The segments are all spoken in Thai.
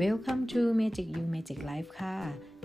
Welcome to Magic You Magic Life ค่ะ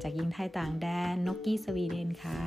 จากยิงไทยต่างแดนนกกี้สวีเดนค่ะ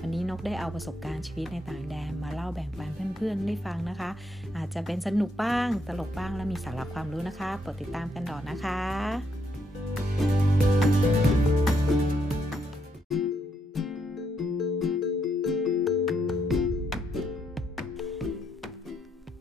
วันนี้นกได้เอาประสบการณ์ชีวิตในต่างแดนมาเล่าแบ่งปันเพื่อนๆได้ฟังนะคะ อาจจะเป็นสนุกบ้าง ตลกบ้างและมีสาระความรู้นะคะโปรดติดตามกันต่อนะคะ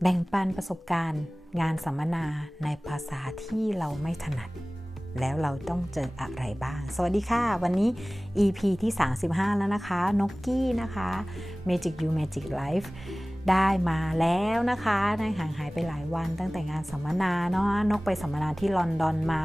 แบ่งปันประสบการณ์งานสัมมนาในภาษาที่เราไม่ถนัด แล้วเราต้องเจออะไรบ้าง สวัสดีค่ะ วันนี้ EP ที่ 35 แล้วนะคะนกกี้นะคะ Magic You Magic Life ได้มาแล้วนะคะในห่างหายไปหลายวันตั้งแต่งานสัมมนาเนาะนกไปสัมมนาที่ลอนดอนมา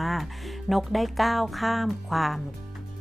นกได้ก้าวข้ามความ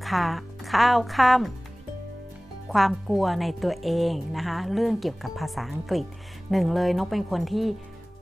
ข้าวข้ามความกลัวในตัวเองนะคะ เรื่องเกี่ยวกับภาษาอังกฤษหนึ่งเลยนกเป็นคนที่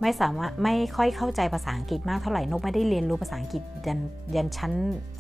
ไม่สามารถไม่ค่อยเข้าใจภาษาอังกฤษมากเท่าไหร่นกไม่ได้เรียนรู้ภาษาอังกฤษยันยันชั้น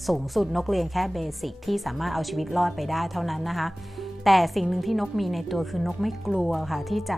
สูงสุดนกเรียนแค่เบสิกที่สามารถเอาชีวิตรอดไปได้เท่านั้นนะคะ แต่สิ่งหนึ่งที่นกมีในตัวคือนกไม่กลัวค่ะที่จะ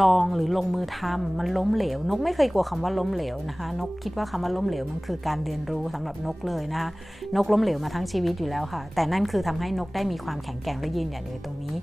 ลองหรือลงมือทำมันล้มเหลว นกไม่เคยกลัวคำว่าล้มเหลวนะคะ นกคิดว่าคำว่าล้มเหลวมันคือการเรียนรู้สำหรับนกเลยนะคะนกล้มเหลวมาทั้งชีวิตอยู่แล้วค่ะ แต่นั่นคือทำให้นกได้มีความแข็งแกร่งและยืนหยัดอยู่ตรงนี้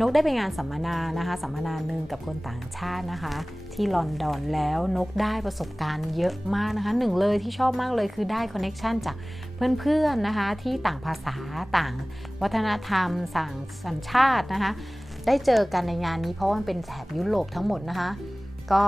นกได้ไปงานสัมมนานะคะสัมมนาหนึ่งกับคนต่างชาตินะคะ ที่ลอนดอนแล้วนกได้ประสบการณ์เยอะมากนะคะหนึ่งเลยที่ชอบมากเลยคือได้คอนเน็ชันจากเพื่อนๆนะคะที่ต่างภาษาต่างวัฒนธรรมสั่งสัญชาตินะคะ ได้เจอกันในงานนี้เพราะมันเป็นแถบยุโรปทั้งหมดนะคะ ก็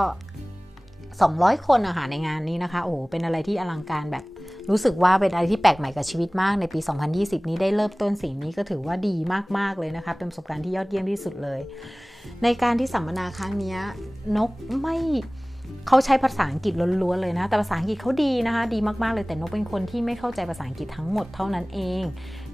200 คนอาหารในงานนี้นะคะ โอ้เป็นอะไรที่อลังการแบบรู้สึกว่าเป็นอะไรที่แปลกใหม่กับชีวิตมากในปี 2020 นี้ได้เริ่มต้นสิ่งนี้ก็ถือว่าดีมาก ๆ เลยนะคะ เป็นประสบการณ์ที่ยอดเยี่ยมที่สุดเลย ในการที่สัมมนาครั้งนี้นกไม่เขาใช้ภาษาอังกฤษล้วนๆเลยนะ แต่ภาษาอังกฤษเขาดีนะคะ ดีมากๆเลยแต่นกเป็นคนที่ไม่เข้าใจภาษาอังกฤษทั้งหมดเท่านั้นเอง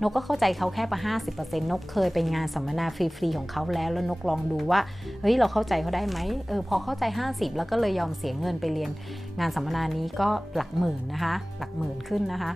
นกก็เข้าใจเขาแค่ประห้าสิบเปอร์เซ็นต์นกเคยไปงานสัมมนาฟรีๆของเขาแล้ว แล้วนกลองดูว่าเฮ้ยเราเข้าใจเขาได้ไหมเออพอเข้าใจ 50 แล้วก็เลยยอมเสียเงินไปเรียน งานสัมมนานี้ก็หลักหมื่นนะคะ หลักหมื่นขึ้นนะคะ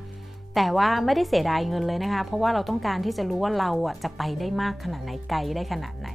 แต่ว่าไม่ได้เสียดายเงินเลยนะคะ เพราะว่าเราต้องการที่จะรู้ว่าเราอะจะไปได้มากขนาดไหนไกลได้ขนาดไหน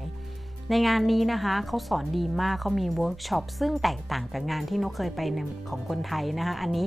ในงานนี้นะคะเขาสอนดีมากเขามีเวิร์กช็อปซึ่งแตกต่างกับงานที่นกเคยไปของคนไทยนะคะ อันนี้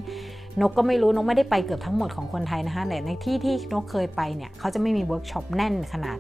นกก็ไม่รู้นกไม่ได้ไปเกือบทั้งหมดของคนไทยนะคะแต่ในที่ที่นกเคยไปเนี่ยเขาจะไม่มีเวิร์กช็อปแน่นขนาด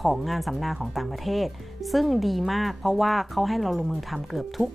ของงานสัมมนาของต่างประเทศ ซึ่งดีมากเพราะว่าเขาให้เราลงมือทำเกือบทุก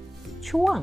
ช่วง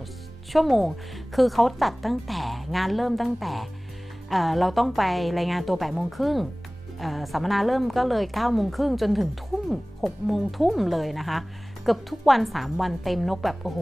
ชั่วโมง คือเขาจัดตั้งแต่งานเริ่มตั้งแต่เราต้องไปรายงานตัว8ปดโมงครึ่งสัมมนาเริ่มก็เลย9ก้าโมงครึ่งจนถึงทุ่ม6โมงทุ่มเลยนะคะ เกือบทุกวัน 3 วันเต็มนกแบบโอ้โห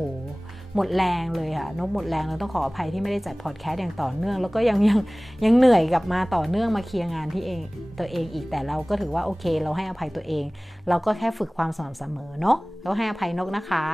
หมดแรงเลยค่ะนกหมดแรงเราต้องขออภัยที่ไม่ได้จัดพอดแคสต์อย่างต่อเนื่อง แล้วก็ยังยังยังเหนื่อยกับมาต่อเนื่องมาเคลียร์งานที่เองตัวเองอีกแต่เราก็ถือว่าโอเค เราให้อภัยตัวเอง เราก็แค่ฝึกความสม่ำเสมอเนาะเราให้อภัยนกนะคะ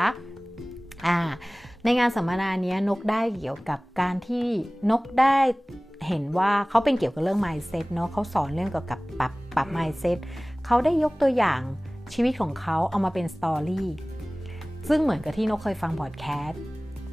อ่าในงานสัมมนานี้นกได้เกี่ยวกับการที่นกได้เห็นว่าเขาเป็นเกี่ยวกับเรื่อง mindset เนาะเขาสอนเรื่องเกี่ยวกับปรับปรับ mindset เขาได้ยกตัวอย่างชีวิตของเขาเอามาเป็นสตอรี่ ซึ่งเหมือนกับที่นกเคยฟังพอดแคสต์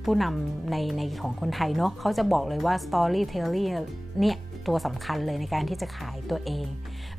ผู้นำในในของคนไทยเนาะเขาจะบอกเลยว่า storytelling เนี่ยตัวสำคัญเลยในการที่จะขายตัวเอง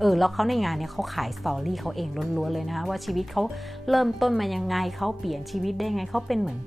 เออ แล้วเขาในงานเนี่ยเขาขายสตอรี่เขาเองล้วนๆเลยนะคะว่าชีวิตเขาเริ่มต้นมายังไงเขาเปลี่ยนชีวิตได้ไงเขาเป็นเหมือน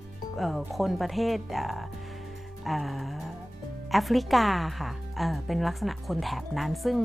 ออคนประเทศแอฟริกาค่ะเเป็นลักษณะคนแถบนั้น ซึ่ง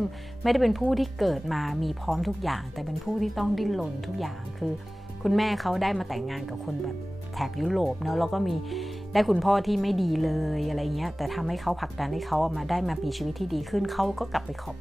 ไม่ได้เป็นผู้ที่เกิดมามีพร้อมทุกอย่าง แต่เป็นผู้ที่ต้องดิ้นรนทุกอย่างคือ คุณแม่เขาได้มาแต่งงานกับคนแบบแถบยุโรปเนาะแล้วก็มีได้คุณพ่อที่ไม่ดีเลยอะไรเงี้ย แต่ทำให้เขาผลักดันให้เขามาได้มามีชีวิตที่ดีขึ้นเขาก็กลับไปขอบ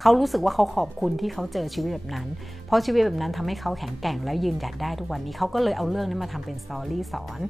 เขารู้สึกว่าเขาขอบคุณที่เขาเจอชีวิตแบบนั้น เพราะชีวิตแบบนั้นทำให้เขาแข็งแกร่งแล้วยืนหยัดได้ทุกวันนี้เขาก็เลยเอาเรื่องนี้มาทำเป็น story สอน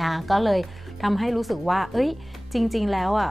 นะก็เลยทำให้รู้สึกว่า เอ้ย จริง ๆ แล้วอะ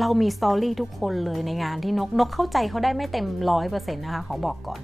เรามี story ทุกคนเลยในงานที่นกนกเข้าใจเขาได้ไม่เต็มร้อยเปอร์เซ็นต์นะคะขอบอกก่อน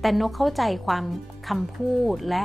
แต่นกเข้าใจความคำพูดและ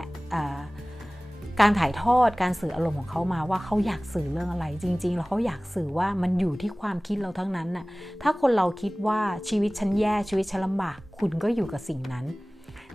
การถ่ายทอดการสื่ออารมณ์ของเขามาว่าเขาอยากสื่อเรื่องอะไร จริง ๆ แล้วเขาอยากสื่อว่ามันอยู่ที่ความคิดเราทั้งนั้นน่ะถ้าคนเราคิดว่าชีวิตฉันแย่ชีวิตฉันลำบาก คุณก็อยู่กับสิ่งนั้น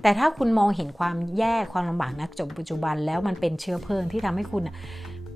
แต่ถ้าคุณมองเห็นความแย่ความลำบากนักจบปัจจุบันแล้วมันเป็นเชื้อเพลิงที่ทำให้คุณ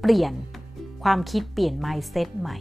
เปลี่ยนความคิดเปลี่ยน mindset ใหม่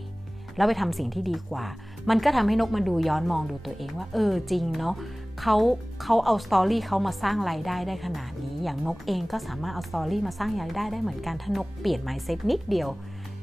แล้วไปทำสิ่งที่ดีกว่า มันก็ทำให้นกมาดูย้อนมองดูตัวเองว่า เออจริงเนาะ เขาเขาเอาสตอรี่เขามาสร้างรายได้ได้ขนาดนี้ อย่างนกเองก็สามารถเอาสตอรี่มาสร้างรายได้ได้เหมือนกัน ถ้านกเปลี่ยนไมซ์เซ็ตนิดเดียว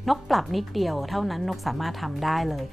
นกปรับนิดเดียว เท่านั้นนกสามารถทำได้เลย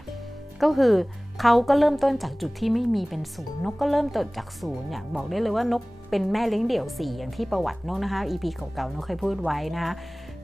ก็คือเขาก็เริ่มต้นจากจุดที่ไม่มีเป็นศูนย์นกก็เริ่มต้นจากศูนย์อย่างบอกได้เลยว่านกเป็นแม่เลี้ยงเดี่ยวสี่อย่างที่ประวัตินกนะคะ EP เก่าๆนกเคยพูดไว้นะคะ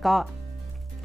ก็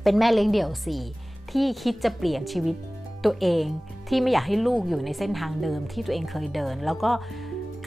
เป็นแม่เลี้ยงเดี่ยวสี่ที่คิดจะเปลี่ยนชีวิตตัวเองที่ไม่อยากให้ลูกอยู่ในเส้นทางเดิมที่ตัวเองเคยเดิน แล้วก็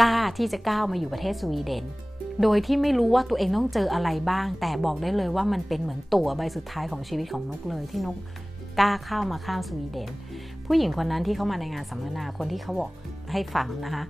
กล้าที่จะก้าวมาอยู่ประเทศสวีเดน โดยที่ไม่รู้ว่าตัวเองต้องเจออะไรบ้าง แต่บอกได้เลยว่ามันเป็นเหมือนตั๋วใบสุดท้ายของชีวิตของนกเลยที่นกกล้าเข้ามาข้ามสวีเดน ผู้หญิงคนนั้นที่เข้ามาในงานสัมมนาคนที่เขาบอกให้ฟังนะคะ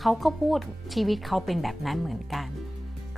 เขาก็พูดชีวิตเขาเป็นแบบนั้นเหมือนกัน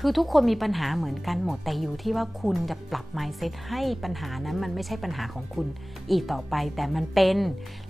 คือทุกคนมีปัญหาเหมือนกันหมดแต่อยู่ที่ว่าคุณจะปรับ mindset ให้ปัญหานั้นมันไม่ใช่ปัญหาของคุณอีกต่อไป แต่มันเป็น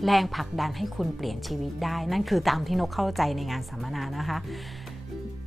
แรงผลักดันให้คุณเปลี่ยนชีวิตได้ นั่นคือตามที่นกเข้าใจในงานสัมมนานะคะ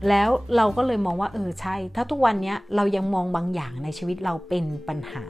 แล้วเราก็เลยมองว่าเออใช่ ถ้าทุกวันนี้เรายังมองบางอย่างในชีวิตเราเป็นปัญหา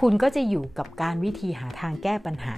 คุณก็จะอยู่กับการวิธีหาทางแก้ปัญหา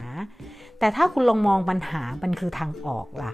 แต่ถ้าคุณลองมองปัญหามันคือทางออกล่ะ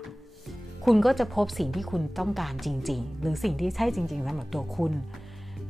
คุณก็จะพบสิ่งที่คุณต้องการจริง ๆ หรือสิ่งที่ใช่จริง ๆสำหรับตัวคุณ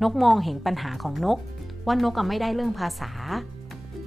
นกมองเห็นปัญหาของนก ว่านกไม่ได้เรื่องภาษา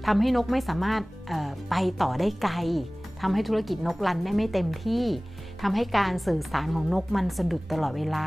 ทำให้นกไม่สามารถไปต่อได้ไกลทำให้ธุรกิจนกรันได้ไม่เต็มที่ทำให้การสื่อสารของนกมันสะดุดตลอดเวลา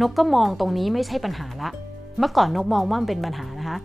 นกก็มองตรงนี้ไม่ใช่ปัญหาละ เมื่อก่อนนกมองว่ามันเป็นปัญหานะคะ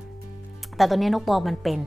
แต่ตอนนี้นกมองมันเป็น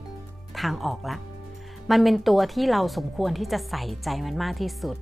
ทางออกละ มันเป็นตัวที่เราสมควรที่จะใส่ใจมันมากที่สุด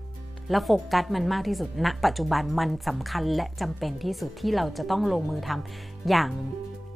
แล้วโฟกัสมันมากที่สุดณนะปัจจุบันมันสำคัญและจำเป็นที่สุดที่เราจะต้องลงมือทำอย่าง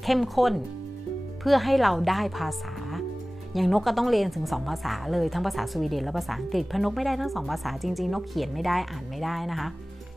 เข้มข้น เพื่อให้เราได้ภาษา อย่างนกก็ต้องเรียนถึง 2 ภาษาเลยทั้งภาษาสวีเดนและภาษาอังกฤษเพราะนกไม่ได้ทั้งสองภาษาจริงๆ นกเขียนไม่ได้อ่านไม่ได้นะคะ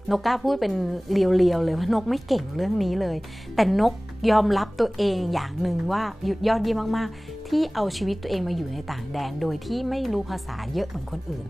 นกกล้าพูดเป็นเรียวๆเลยว่านกไม่เก่งเรื่องนี้เลย แต่นกยอมรับตัวเองอย่างหนึ่งว่าหยุดยอดเยี่ยมมากๆ ที่เอาชีวิตตัวเองมาอยู่ในต่างแดน โดยที่ไม่รู้ภาษาเยอะเหมือนคนอื่น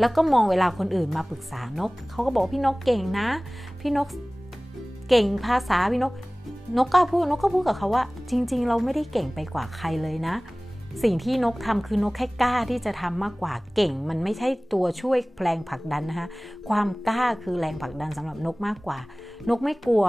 แล้วก็มองเวลาคนอื่นมาปรึกษานก เขาก็บอกพี่นกเก่งนะ พี่นกเก่งภาษาพี่นก นกกล้าพูดนกก็พูดกับเขาว่า จริง ๆ เราไม่ได้เก่งไปกว่าใครเลยนะ สิ่งที่นกทำคือนกแค่กล้าที่จะทำมากกว่าเก่ง มันไม่ใช่ตัวช่วยแรงผลักดันนะคะความกล้าคือแรงผลักดันสำหรับนกมากกว่า นกไม่กลัว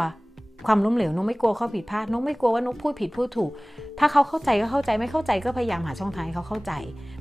ความล้มเหลวนกไม่กลัวข้อผิดพลาดนกไม่กลัวว่านกพูดผิดพูดถูก ถ้าเขาเข้าใจก็เข้าใจไม่เข้าใจก็พยายามหาช่องทางให้เขาเข้าใจ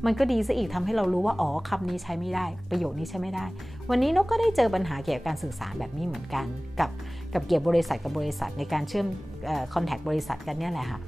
มันก็ดีซะอีกทำให้เรารู้ว่าอ๋อคำนี้ใช้ไม่ได้ ประโยคนี้ใช้ไม่ได้ วันนี้นกก็ได้เจอปัญหาเกี่ยวกับการสื่อสารแบบนี้เหมือนกัน กับกับเกี่ยวบริษัทกับบริษัทในการเชื่อมคอนแทคบริษัทกันเนี่ยแหละค่ะ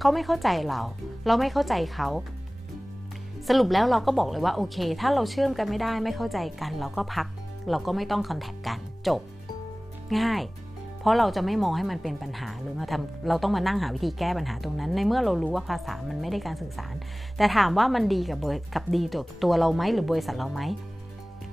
เขาไม่เข้าใจเรา เราไม่เข้าใจเขาสรุปแล้วเราก็บอกเลยว่าโอเค ถ้าเราเชื่อมกันไม่ได้ไม่เข้าใจกัน เราก็พัก เราก็ไม่ต้องคอนแทคกันจบ ง่าย เพราะเราจะไม่มองให้มันเป็นปัญหาหรือมาทำเราต้องมานั่งหาวิธีแก้ปัญหาตรงนั้น ในเมื่อเรารู้ว่าภาษามันไม่ได้การสื่อสาร แต่ถามว่ามันดีกับกับดีตัวตัวเราไหมหรือบริษัทเราไหม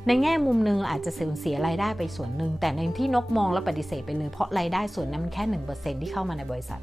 ในแง่มุมหนึ่งอาจจะเสียเสียรายได้ไปส่วนหนึ่งแต่ในที่นกมองแล้วปฏิเสธไปเลยเพราะรายได้ส่วนนั้นมันแค่หนึ่งเปอร์เซ็นที่เข้ามาในบริษัท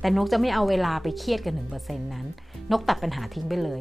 แต่นกจะไม่เอาเวลาไปเครียดกับหนึ่งเปอร์เซ็นนั้น นกตัดปัญหาทิ้งไปเลย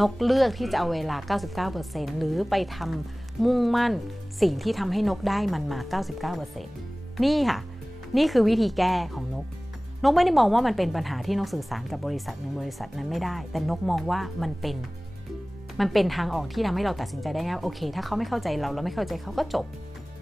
นกเลือกที่จะเอาเวลา 99%หรือไปทำมุ่งมั่นสิ่งที่ทำให้นกได้มันมา 99% นี่ค่ะ นี่คือวิธีแก้ของนก นกไม่ได้มองว่ามันเป็นปัญหาที่นกสื่อสารกับบริษัทหนึ่งบริษัทนั้นไม่ได้ แต่นกมองว่ามันเป็น มันเป็นทางออกที่ทำให้เราตัดสินใจได้ง่ายโอเค ถ้าเขาไม่เข้าใจเราเราไม่เข้าใจเขาก็จบ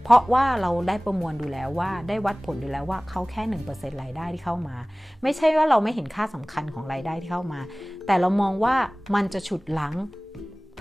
เพราะว่าเราได้ประมวลดูแล้วว่าได้วัดผลดูแล้วว่าเขาแค่หนึ่งเปอร์เซ็นต์รายได้ที่เข้ามา ไม่ใช่ว่าเราไม่เห็นค่าสำคัญของรายได้ที่เข้ามา แต่เรามองว่ามันจะฉุดหลัง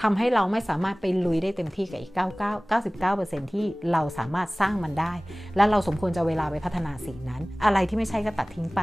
ทำให้เราไม่สามารถไปลุยได้เต็มที่กับอีก 99 99%ที่เราสามารถสร้างมันได้ และเราสมควรจะเวลาไปพัฒนาสิ่งนั้น อะไรที่ไม่ใช่ก็ตัดทิ้งไป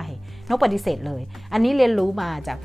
นกปฏิเสธเลย อันนี้เรียนรู้มาจาก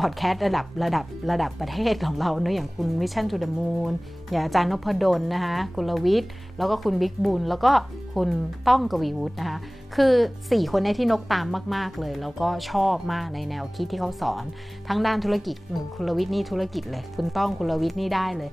พอดแคสต์ระดับระดับระดับประเทศของเราเนอะอย่างคุณ Mission To The Moon อย่างอาจารย์นพดลนะคะคุณลวิทย์แล้วก็คุณบิ๊กบุญแล้วก็คุณต้องกวีวุฒินะคะ คือ 4 คนในที่นกตามมาก ๆ เลย แล้วก็ชอบมากในแนวคิดที่เขาสอน ทั้งด้านธุรกิจคุณลวิทย์นี่ธุรกิจเลย คุณต้องคุณลวิทย์นี่ได้เลย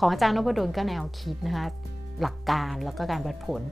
ของอาจารย์นพดลก็แนวคิดนะคะหลักการแล้วก็การวัดผล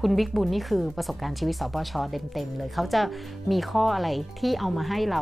คุณบิ๊กบุญนี่คือประสบการณ์ชีวิตสปชเต็มๆเลย เขาจะมีข้ออะไรที่เอามาให้เรา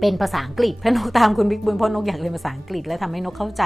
เป็นภาษาอังกฤษเพราะนกตามคุณบิ๊กบุญเพราะนกอยากเรียนภาษาอังกฤษ และทำให้นกเข้าใจ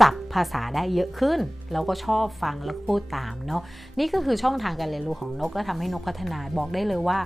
ศัพท์ภาษาได้เยอะขึ้น แล้วก็ชอบฟังแล้วก็พูดตามเนาะนี่ก็คือช่องทางการเรียนรู้ของนกและทำให้นกพัฒนาบอกได้เลยว่า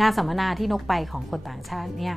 งานสัมมนาที่นกไปของคนต่างชาติเนี่ย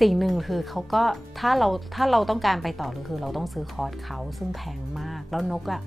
สิ่งหนึ่งคือเขาก็ถ้าเราถ้าเราต้องการไปต่อคือเราต้องซื้อคอร์สเขาซึ่งแพงมากแล้วนกอะ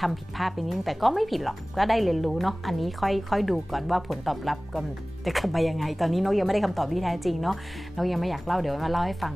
ทำผิดพลาดไปนิดนึงแต่ก็ไม่ผิดหรอกก็ได้เรียนรู้เนาะอันนี้ค่อยค่อยดูก่อนว่าผลตอบรับก็จะกลับมายังไง ตอนนี้นกยังไม่ได้คำตอบที่แท้จริงเนาะนกยังไม่อยากเล่าเดี๋ยวมาเล่าให้ฟัง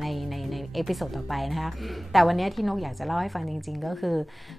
ในในใน episode ต่อไปนะคะแต่วันนี้ที่นกอยากจะเล่าให้ฟังจริง ๆ ก็คือ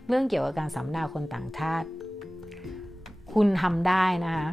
เรื่องเกี่ยวกับการสัมมนาคนต่างชาติ คุณทำได้นะคะ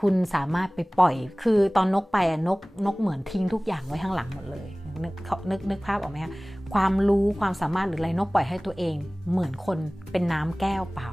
คุณสามารถไปปล่อย คือตอนนกไปนกนกเหมือนทิ้งทุกอย่างไว้ข้างหลังหมดเลย นึกนึกนึกภาพออกไหมคะความรู้ความสามารถหรืออะไรนกปล่อยให้ตัวเอง เหมือนคนเป็นน้ำแก้วเปล่า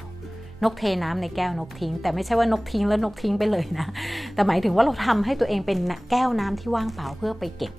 นกเทน้ำในแก้วนกทิ้ง แต่ไม่ใช่ว่านกทิ้งแล้วนกทิ้งไปเลยนะ แต่หมายถึงว่าเราทำให้ตัวเองเป็นแก้วน้ำที่ว่างเปล่าเพื่อไปเก็บ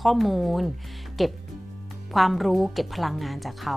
ข้อมูล เก็บความรู้เก็บพลังงานจากเขา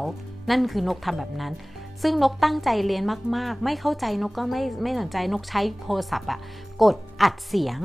นั่นคือนกทำแบบนั้น ซึ่งนกตั้งใจเรียนมาก ๆ ไม่เข้าใจนกก็ไม่ไม่สนใจนกใช้โทรศัพท์อะกดอัดเสียง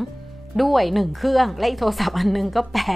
ด้วยหนึ่งเครื่อง และอีกโทรศัพท์อันนึงก็แปล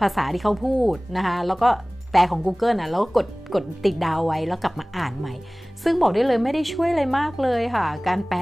ภาษาที่เขาพูดนะคะแล้วก็แปลของ Google นะแล้วก็กดกดติดดาวไว้แล้วกลับมาอ่านใหม่ ซึ่งบอกได้เลยไม่ได้ช่วยอะไรมากเลยค่ะ การแปล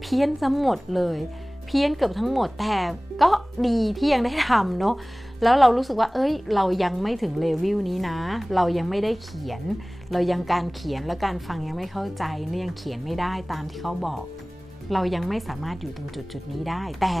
เพี้ยนทั้งหมดเลย เพี้ยนเกือบทั้งหมดแต่ก็ดีที่ยังได้ทำเนาะแล้วเรารู้สึกว่า เอ้ย เรายังไม่ถึงเลเวลนี้นะ เรายังไม่ได้เขียน เรายังการเขียนและการฟังยังไม่เข้าใจเนี่ยยังเขียนไม่ได้ตามที่เขาบอก เรายังไม่สามารถอยู่ตรงจุดจุดนี้ได้ แต่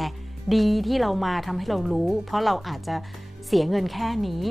ดีที่เรามาทำให้เรารู้ เพราะเราอาจจะเสียเงินแค่นี้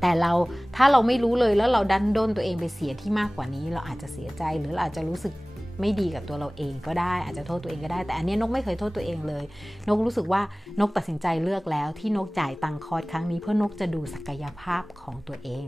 แต่เราถ้าเราไม่รู้เลยแล้วเราดันด้นตัวเองไปเสียที่มากกว่านี้ เราอาจจะเสียใจหรือเราอาจจะรู้สึกไม่ดีกับตัวเราเองก็ได้ อาจจะโทษตัวเองก็ได้ แต่อันนี้นกไม่เคยโทษตัวเองเลย นกรู้สึกว่านกตัดสินใจเลือกแล้วที่นกจ่ายตังคอร์สครั้งนี้เพื่อนกจะดูศักยภาพของตัวเอง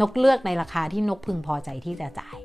นกเลือกในราคาที่นกพึงพอใจที่จะจ่าย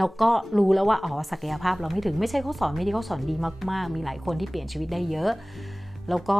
นกก็รู้แล้วว่าอ๋อศักยภาพเราไม่ถึงไม่ใช่เขาสอนไม่ดีเขาสอนดีมาก ๆ มีหลายคนที่เปลี่ยนชีวิตได้เยอะ แล้วก็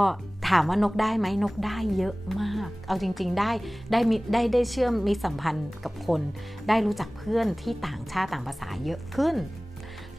ถามว่านกได้ไหมนกได้เยอะมาก เอาจริง ๆ ได้ได้ได้ได้เชื่อมมีสัมพันธ์กับคน ได้รู้จักเพื่อนที่ต่างชาติต่างภาษาเยอะขึ้น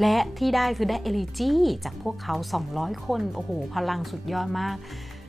และที่ได้คือได้เอลิจีจากพวกเขา 200 คนโอ้โหพลังสุดยอดมาก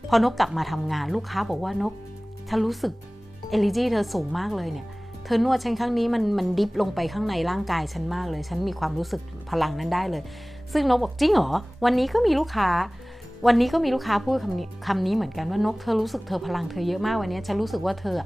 พอนกกลับมาทำงานลูกค้าบอกว่านกฉันรู้สึกเอลิจีเธอสูงมากเลยเนี่ย เธอนวดฉันครั้งนี้มันมันดิฟลงไปข้างในร่างกายฉันมากเลย ฉันมีความรู้สึกพลังนั้นได้เลย ซึ่งนกบอกจริงเหรอ วันนี้ก็มีลูกค้า วันนี้ก็มีลูกค้าพูดคำนี้คำนี้เหมือนกันว่านกเธอรู้สึกเธอพลังเธอเยอะมากวันนี้ฉันรู้สึกว่าเธอ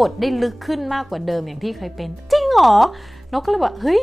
กดได้ลึกขึ้นมากกว่าเดิมอย่างที่เคยเป็น จริงเหรอนกก็เลยบอกเฮ้ย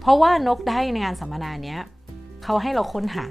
เพราะว่านกได้ในงานสัมมนาเนี้ย เขาให้เราค้นหา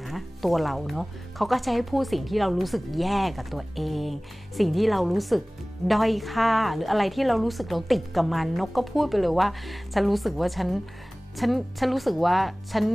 ตัวเราเนาะเขาก็จะให้พูดสิ่งที่เรารู้สึกแย่กับตัวเอง สิ่งที่เรารู้สึกด้อยค่า หรืออะไรที่เรารู้สึกเราติดกับมัน นกก็พูดไปเลยว่า ฉันรู้สึกว่าฉันฉันฉันรู้สึกว่าฉัน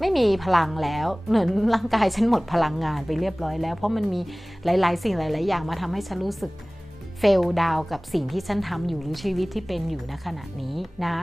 ไม่มีพลังแล้วเหมือนร่างกายฉันหมดพลังงานไปเรียบร้อยแล้ว เพราะมันมีหลาย ๆ สิ่งหลาย ๆ อย่างมาทำให้ฉันรู้สึกเฟลดาวกับสิ่งที่ฉันทำอยู่หรือชีวิตที่เป็นอยู่ณขณะนี้นะ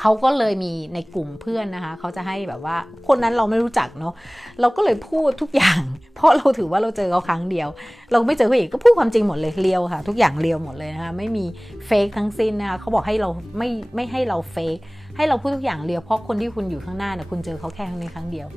เขาก็เลยมีในกลุ่มเพื่อนนะคะเขาจะให้แบบว่าคนนั้นเราไม่รู้จักเนาะเราก็เลยพูดทุกอย่าง เพราะเราถือว่าเราเจอเขาครั้งเดียว เราไม่เจอเขาอีกก็พูดความจริงหมดเลยเรียวค่ะ ทุกอย่างเรียวหมดเลยนะคะไม่มีเฟกทั้งสิ้นนะคะเขาบอกให้เราไม่ไม่ให้เราเฟกให้เราพูดทุกอย่างเรียวเพราะคนที่คุณอยู่ข้างหน้าเนี่ยคุณเจอเขาแค่ครั้งนี้ครั้งเดียว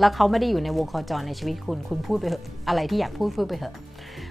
แล้วเขาไม่ได้อยู่ในวงโคจรในชีวิตคุณคุณพูดไปเถอะอะไรที่อยากพูดพูดไปเถอะ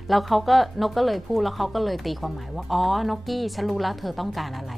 แล้วเขาก็นกก็เลยพูดแล้วเขาก็เลยตีความหมายว่าอ๋อนกกี้ฉันรู้แล้วเธอต้องการอะไร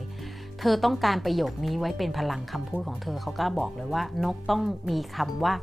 เธอต้องการประโยคนี้ไว้เป็นพลังคำพูดของเธอเขาก็บอกเลยว่านกต้องมีคำว่า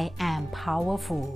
I am powerful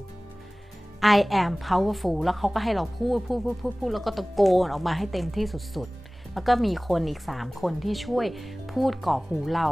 I am powerful แล้วเขาก็ให้เราพูดพูดพูดพูดพูดแล้วก็ตะโกนออกมาให้เต็มที่สุดๆ แล้วก็มีคนอีก 3 คนที่ช่วยพูดก่อหูเรา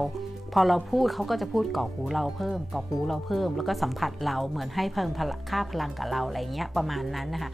พอเราพูดเขาก็จะพูดก่อหูเราเพิ่มก่อหูเราเพิ่ม แล้วก็สัมผัสเราเหมือนให้เพิ่มค่าพลังกับเราอะไรเงี้ยประมาณนั้นนะคะ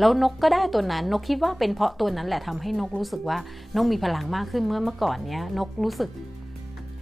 แล้วนกก็ได้ตัวนั้นนกคิดว่าเป็นเพราะตัวนั้นแหละทำให้นกรู้สึกว่านกมีพลังมากขึ้นเมื่อเมื่อก่อนเนี้ยนกรู้สึก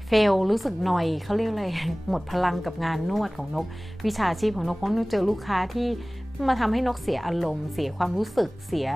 เฟลรู้สึกหน่อยเขาเรียกอะไรหมดพลังกับงานนวดของนก วิชาชีพของนกเพราะนกเจอลูกค้าที่มาทำให้นกเสียอารมณ์ เสียความรู้สึกเสีย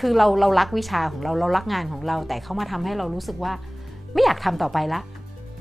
คือเราเรารักวิชาของเราเรารักงานของเรา แต่เขามาทำให้เรารู้สึกว่า ไม่อยากทำต่อไปละ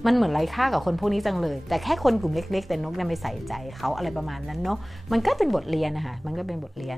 มันเหมือนไร้ค่ากับคนพวกนี้จังเลย แต่แค่คนกลุ่มเล็ก ๆ แต่นกเนี่ยไม่ใส่ใจเขาอะไรประมาณนั้นเนาะมันก็เป็นบทเรียนนะคะมันก็เป็นบทเรียน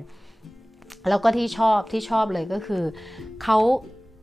แล้วก็ที่ชอบที่ชอบเลยก็คือเขา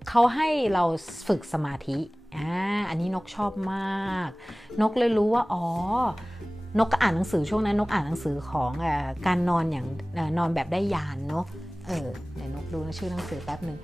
เขาให้เราฝึกสมาธิอ่าอันนี้นกชอบมาก นกเลยรู้ว่าอ๋อนกก็อ่านหนังสือช่วงนั้นนกอ่านหนังสือของอการนอนอย่างนอนแบบได้ยานเนาะเออเดี๋ยวนกดูชื่อหนังสือแป๊บหนึ่ง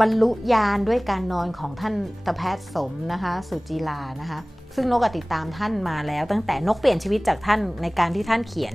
บรรลุญาณด้วยการนอนของท่านตแพทย์สมนะคะสุจีลานะคะซึ่งนกติดตามท่านมาแล้ว ตั้งแต่นกเปลี่ยนชีวิตจากท่านในการที่ท่านเขียน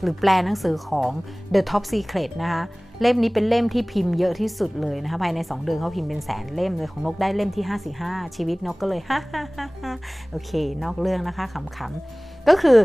หรือแปลหนังสือของ The Top Secret นะคะเล่มนี้เป็นเล่มที่พิมพ์เยอะที่สุดเลยนะคะภายใน 2 เดือนเขาพิมพ์เป็นแสนเล่มเลยของนกได้เล่มที่ 545 ชีวิตนกก็เลยฮ่าฮ่าฮ่าฮ่าโอเค นอกเรื่องนะคะขำๆก็คือ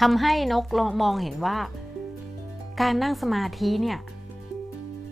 ทำให้นกมองเห็นว่า การนั่งสมาธิเนี่ย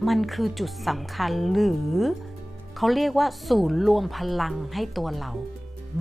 มันคือจุดสำคัญหรือเขาเรียกว่าศูนย์รวมพลังให้ตัวเรา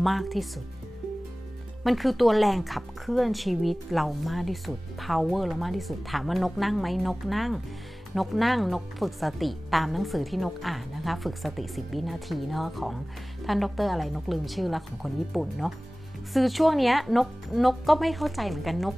มากที่สุด มันคือตัวแรงขับเคลื่อนชีวิตเรามากที่สุด power เรามากที่สุด ถามว่านกนั่งไหมนกนั่ง นกนั่งนกฝึกสติตามหนังสือที่นกอ่านนะคะ ฝึกสติ 10 วินาทีเนาะของท่านดรอะไรนกลืมชื่อแล้วของคนญี่ปุ่นเนาะซื้อช่วงนี้นกนกก็ไม่เข้าใจเหมือนกันนก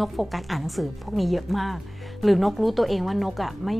นกโฟกัสอ่านหนังสือพวกนี้เยอะมาก หรือนกรู้ตัวเองว่านกอะ่ะไม่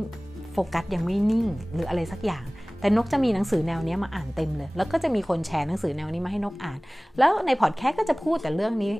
โฟกัสยังไม่นิ่งหรืออะไรสักอย่าง แต่นกจะมีหนังสือแนวนี้มาอ่านเต็มเลย แล้วก็จะมีคนแชร์หนังสือแนวนี้มาให้นกอ่าน แล้วในพอดแคสต์ก็จะพูดแต่เรื่องนี้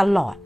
ตลอด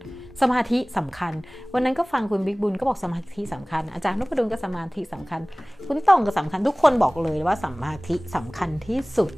สมาธิสำคัญ วันนั้นก็ฟังคุณบิ๊กบุญก็บอกสมาธิสำคัญ อาจารย์นพดลก็สมาธิสำคัญ คุณต้องก็สำคัญทุกคนบอกเลยว่าสมาธิสำคัญที่สุด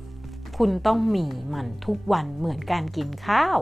คุณต้องมีมันทุกวันเหมือนการกินข้าว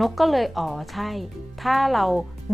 นกก็เลยอ๋อใช่ ถ้าเรา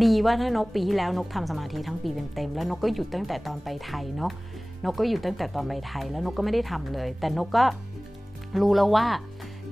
ดีว่าถ้านกปีที่แล้วนกทำสมาธิทั้งปีเต็มๆแล้วนกก็หยุดตั้งแต่ตอนไปไทยเนาะนกก็หยุดตั้งแต่ตอนไปไทย แล้วนกก็ไม่ได้ทำเลย แต่นกก็รู้แล้วว่า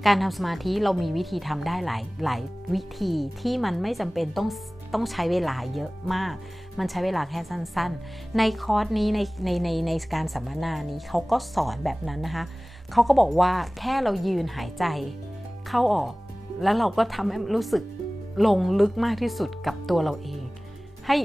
การทำสมาธิเรามีวิธีทำได้หลายหลายวิธีที่มันไม่จำเป็นต้องต้องใช้เวลาเยอะมาก มันใช้เวลาแค่สั้นๆ ในคอร์สนี้ในในในในการสัมมนานี้เขาก็สอนแบบนั้นนะคะเขาก็บอกว่าแค่เรายืนหายใจเข้าออก แล้วเราก็ทำให้รู้สึกลงลึกมากที่สุดกับตัวเราเอง ให้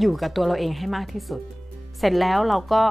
อยู่กับตัวเราเองให้มากที่สุด เสร็จแล้วเราก็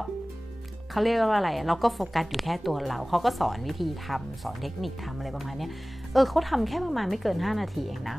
เขาเรียกว่าอะไร เราก็โฟกัสอยู่แค่ตัวเรา เขาก็สอนวิธีทำสอนเทคนิคทำอะไรประมาณนี้เออเขาทำแค่ประมาณไม่เกิน 5 นาทีเองนะ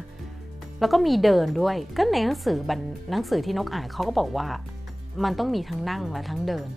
แล้วก็มีเดินด้วย ก็ในหนังสือบันหนังสือที่นกอ่านเขาก็บอกว่า มันต้องมีทั้งนั่งและทั้งเดิน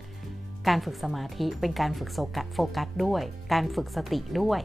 การฝึกสมาธิเป็นการฝึกโฟกัสด้วย การฝึกสติด้วย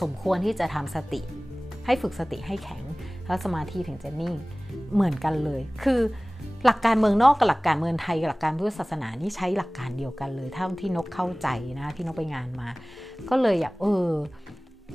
สมควรที่จะทำสติ ให้ฝึกสติให้แข็ง แล้วสมาธิถึงจะนิ่งเหมือนกันเลย คือหลักการเมืองนอกกับหลักการเมืองไทยกับหลักการพุทธศาสนานี่ใช้หลักการเดียวกันเลยเท่าที่นกเข้าใจนะที่นกไปงานมา ก็เลยอยากเออ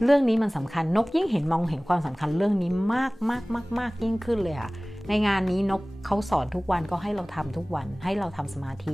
เรื่องนี้มันสำคัญนกยิ่งเห็นมองเห็นความสำคัญเรื่องนี้มากมากมากมากยิ่งขึ้นเลยค่ะในงานนี้นกเขาสอนทุกวันก็ให้เราทำทุกวันให้เราทำสมาธิ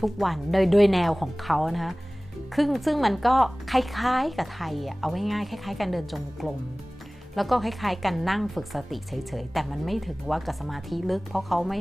ทุกวันโดยโดยแนวของเขานะคะ ซึ่งซึ่งมันก็คล้ายๆกับไทยอะเอาง่ายๆคล้ายๆ การเดินจงกรมแล้วก็คล้ายๆ การนั่งฝึกสติเฉยๆ แต่มันไม่ถึงว่ากับสมาธิลึก เพราะเขาไม่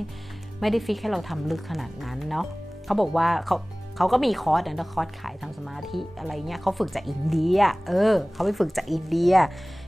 ไม่ได้ fix ให้เราทำลึกขนาดนั้นเนาะเขาบอกว่าเขาเขาก็มีคอร์สนะคอร์สขายทำสมาธิอะไรเงี้ยเขาฝึกจากอินเดีย เออเขาไปฝึกจากอินเดีย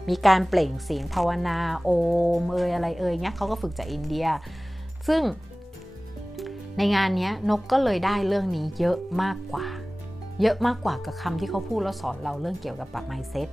มีการเปล่งเสียงภาวนาโอมเอยอะไรเอยเงี้ยเขาก็ฝึกจากอินเดีย ซึ่งในงานนี้นกก็เลยได้เรื่องนี้เยอะมากกว่า เยอะมากกว่ากับคำที่เขาพูดแล้วสอนเราเรื่องเกี่ยวกับปรับไมเซ็ต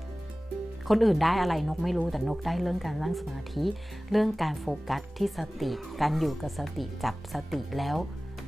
คนอื่นได้อะไรนกไม่รู้แต่นกได้เรื่องการนั่งสมาธิ เรื่องการโฟกัสที่สติ การอยู่กับสติจับสติแล้ว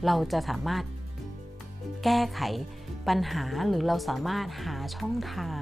เราจะสามารถแก้ไขปัญหาหรือเราสามารถหาช่องทาง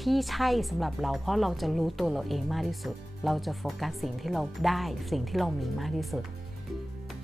ที่ใช่สำหรับเราเพราะเราจะรู้ตัวเราเองมากที่สุด เราจะโฟกัสสิ่งที่เราได้สิ่งที่เรามีมากที่สุด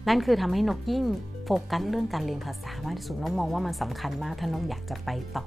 นั่นคือทำให้นกยิ่ง โฟกัสเรื่องการเรียนภาษามากที่สุดนกมองว่ามันสำคัญมากถ้านกอยากจะไปต่อ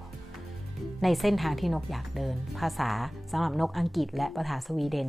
ในเส้นทางที่นกอยากเดิน ภาษาสำหรับนกอังกฤษ และภาษาสวีเดน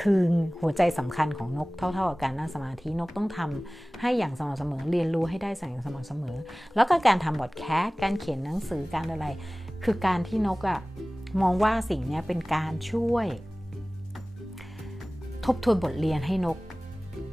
คือหัวใจสำคัญของนกเท่าๆกับการนั่งสมาธินกต้องทำให้อย่างสม่ำเสมอเรียนรู้ให้ได้สั่งอย่างสม่ำเสมอ แล้วก็การทำบทแคสการเขียนหนังสือการอะไร คือการที่นกอะมองว่าสิ่งนี้เป็นการช่วย ทบทวนบทเรียนให้นก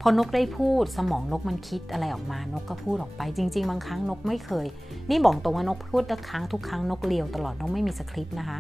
พอนกได้พูดสมองนกมันคิดอะไรออกมานกก็พูดออกไป จริง ๆ บางครั้งนกไม่เคย นี่บอกตรงว่านกพูดทุกครั้งทุกครั้งนกเลียวตลอดนกไม่มีสคริปต์นะคะ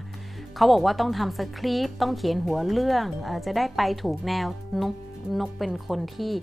เขาบอกว่าต้องทำสคริปต์ต้องเขียนหัวเรื่องจะได้ไปถูกแนวนกนกเป็นคนที่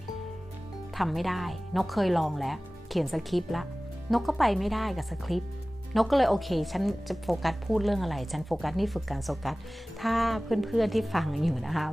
ทำไม่ได้ นกเคยลองแล้ว เขียนสคริปต์แล้วนกก็ไปไม่ได้กับสคริปต์ นกก็เลยโอเค ฉันจะโฟกัสพูดเรื่องอะไร ฉันโฟกัสนี่ฝึกการโฟกัส ถ้าเพื่อนๆที่ฟังอยู่นะคะ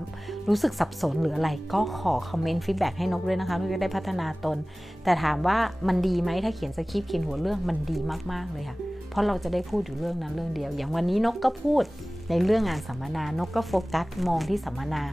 รู้สึกสับสนหรืออะไร ก็ขอ comment feedback ให้นกด้วยนะคะนกจะได้พัฒนาตน แต่ถามว่ามันดีไหมถ้าเขียนสคริปต์เขียนหัวเรื่องมันดีมากๆเลยค่ะ เพราะเราจะได้พูดอยู่เรื่องนั้นเรื่องเดียว อย่างวันนี้นกก็พูดในเรื่องงานสัมมนานกก็โฟกัสมองที่สัมมนา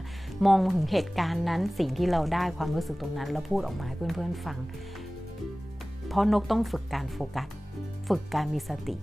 มองถึงเหตุการณ์นั้น สิ่งที่เราได้ความรู้สึกตรงนั้น แล้วพูดออกมาให้เพื่อนๆฟัง เพราะนกต้องฝึกการโฟกัส ฝึกการมีสติ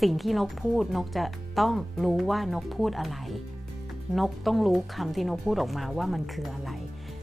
สิ่งที่นกพูดนกจะต้องรู้ว่านกพูดอะไร นกต้องรู้คำที่นกพูดออกมาว่ามันคืออะไร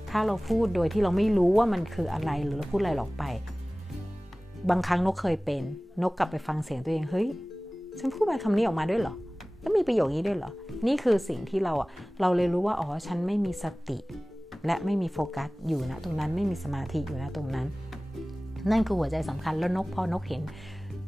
ถ้าเราพูดโดยที่เราไม่รู้ว่ามันคืออะไรหรือเราพูดอะไรหรอกไป บางครั้งนกเคยเป็น นกกลับไปฟังเสียงตัวเองเฮ้ยฉันพูดไปคำนี้ออกมาด้วยเหรอแล้วมีประโยคนี้ด้วยเหรอ นี่คือสิ่งที่เราอะเราเลยรู้ว่าอ๋อฉันไม่มีสติ และไม่มีโฟกัสอยู่นะตรงนั้นไม่มีสมาธิอยู่นะตรงนั้น นั่นคือหัวใจสำคัญแล้วนกพอนกเห็น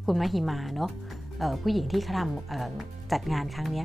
คุณมหิมาเนาะผู้หญิงที่ทำจัดงานครั้งนี้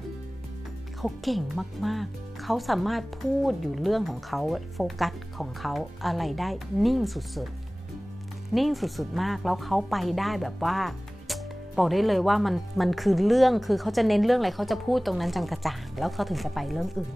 เขาเก่งมากๆ เขาสามารถพูดอยู่เรื่องของเขาโฟกัสของเขาอะไรได้นิ่งสุดๆ นิ่งสุดๆมากแล้วเขาไปได้แบบว่าบอกได้เลยว่ามันมันคือเรื่องคือเขาจะเน้นเรื่องอะไรเขาจะพูดตรงนั้นจังกระจ่างแล้วเขาถึงจะไปเรื่องอื่น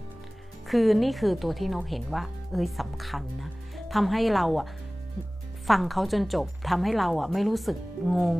คือนี่คือตัวที่นกเห็นว่า เอ้ยสำคัญนะทำให้เราอะฟังเขาจนจบทำให้เราอะไม่รู้สึกงง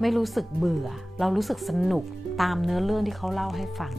ไม่รู้สึกเบื่อ เรารู้สึกสนุกตามเนื้อเรื่องที่เขาเล่าให้ฟัง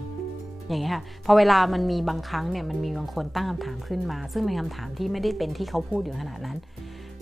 อย่างเงี้ยค่ะพอเวลามันมีบางครั้งเนี่ยมันมีบางคนตั้งคำถามขึ้นมา ซึ่งเป็นคำถามที่ไม่ได้เป็นที่เขาพูดอยู่ขนาดนั้น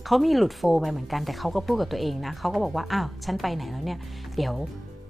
เขามีหลุดโฟไปเหมือนกันแต่เขาก็พูดกับตัวเองนะเขาก็บอกว่าอ้าวฉันไปไหนแล้วเนี่ยเดี๋ยว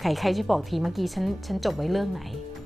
ใครใครช่วยบอกทีเมื่อกี้ฉันฉันจบไว้เรื่องไหน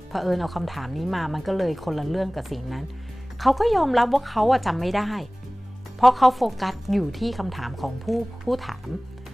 เผอิญเอาคำถามนี้มามันก็เลยคนละเรื่องกับสิ่งนั้นเขาก็ยอมรับว่าเขาอะจำไม่ได้ เพราะเขาโฟกัสอยู่ที่คำถามของผู้ผู้ถาม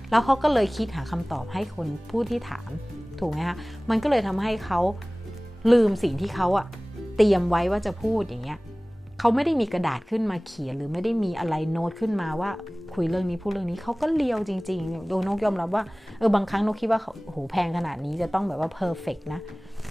แล้วเขาก็เลยคิดหาคำตอบให้คนผู้ที่ถามถูกไหมคะมันก็เลยทำให้เขาลืมสิ่งที่เขาอะเตรียมไว้ว่าจะพูดอย่างเงี้ยเขาไม่ได้มีกระดาษขึ้นมาเขียนหรือไม่ได้มีอะไรโน้ตขึ้นมาว่า คุยเรื่องนี้พูดเรื่องนี้เขาก็ real จริงๆโดยนกยอมรับว่าเออบางครั้งนกคิดว่าโหแพงขนาดนี้จะต้องแบบว่า perfect นะ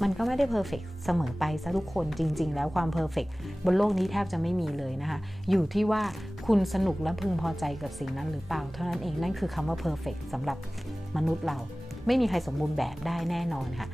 มันก็ไม่ได้ perfect เสมอไปซะทุกคนจริง ๆ แล้วความ perfect บนโลกนี้แทบจะไม่มีเลยนะคะ อยู่ที่ว่าคุณสนุกและพึงพอใจกับสิ่งนั้นหรือเปล่า เท่านั้นเองนั่นคือคำว่า perfect สำหรับมนุษย์เรา ไม่มีใครสมบูรณ์แบบได้แน่นอนค่ะ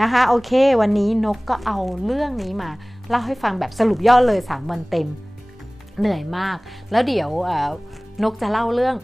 นะคะโอเค วันนี้นกก็เอาเรื่องนี้มาเล่าให้ฟังแบบสรุปย่อเลย 3 วันเต็ม เหนื่อยมาก แล้วเดี๋ยวนกจะเล่าเรื่อง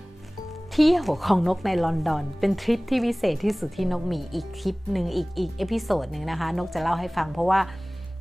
เที่ยวของนกในลอนดอน เป็นทริปที่พิเศษที่สุดที่นกมีอีกคลิปหนึ่งอีกอีก episode หนึ่งนะคะ นกจะเล่าให้ฟังเพราะว่า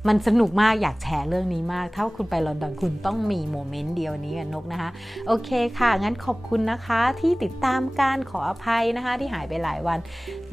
มันสนุกมากอยากแชร์เรื่องนี้มาก ถ้าคุณไปลอนดอนคุณต้องมี moment เดียวนี้กับนกนะคะ โอเคค่ะ งั้นขอบคุณนะคะที่ติดตามกราบขออภัยนะคะ ที่หายไปหลายวัน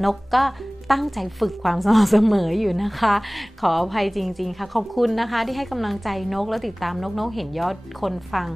นกก็ ตั้งใจฝึกความสม่ำเสมออยู่นะคะ ขออภัยจริง ๆ ค่ะ ขอบคุณนะคะ ที่ให้กำลังใจนกแล้วติดตามนกนกเห็นยอดคนฟัง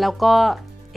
แล้วก็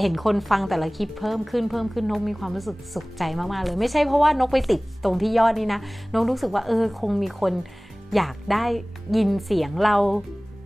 เห็นคนฟังแต่ละคลิปเพิ่มขึ้นเพิ่มขึ้นนกมีความรู้สึกสุขใจมากๆเลยไม่ใช่เพราะว่านกไปติดตรงที่ยอดนี้นะนกรู้สึกว่าเออคงมีคนอยากได้ยินเสียงเรา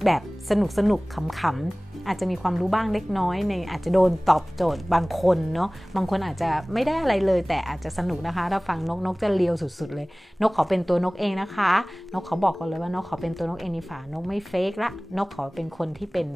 แบบสนุกสนุกขำๆ อาจจะมีความรู้บ้างเล็กน้อยในอาจจะโดนตอบโจทย์บางคนเนาะบางคนอาจจะไม่ได้อะไรเลย แต่อาจจะสนุกนะคะ ถ้าฟังนกนกจะเลียวสุดๆเลย นกขอเป็นตัวนกเองนะคะ นกขอบอกก่อนเลยว่านกขอเป็นตัวนกเองนี่ฝานกไม่เฟกละนกขอเป็นคนที่เป็น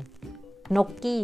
นกกี้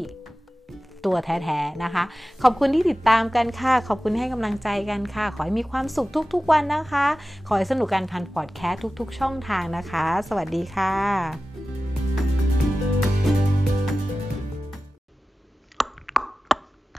ตัวแท้ๆนะคะ ขอบคุณที่ติดตามกันค่ะ ขอบคุณให้กำลังใจกันค่ะ ขอให้มีความสุขทุกๆวันนะคะ ขอให้สนุกกันพันพอดแคสต์ทุกๆ ช่องทางนะคะ สวัสดีค่ะ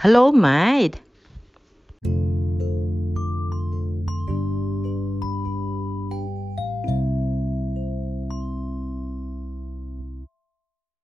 Hello, mate.